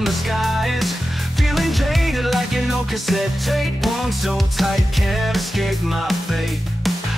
from the skies. Feeling jaded like an old cassette tape. One so tight, can't escape my fate.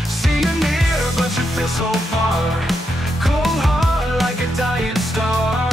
See you near, but you feel so far. Cold heart like a dying star.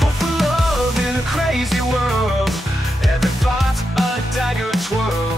Hope for love in a crazy world. Every thought's a dagger twirl.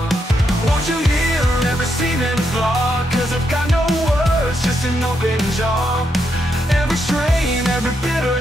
Won't you hear every and flaw? Cause I've got no words, just an open jaw. Every strain, every bitter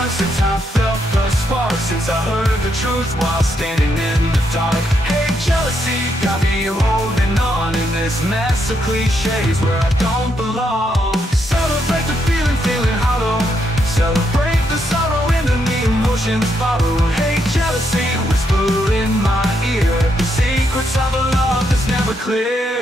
time since I felt the spark Since I heard the truth while standing in the dark. Hey, jealousy got me holding on In this mess of cliches where I don't belong. Celebrate the feeling, feeling hollow. Celebrate the sorrow in the emotions follow. Hey, jealousy, whisper in my ear The secrets of a love that's never clear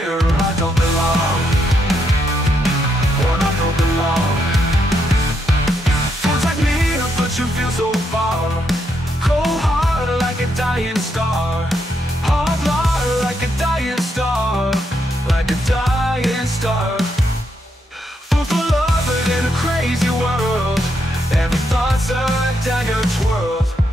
star.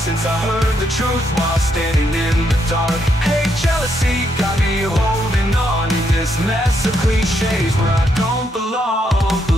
since I heard the truth while standing in the dark. Hey, jealousy got me holding on in this mess of cliches where I don't belong.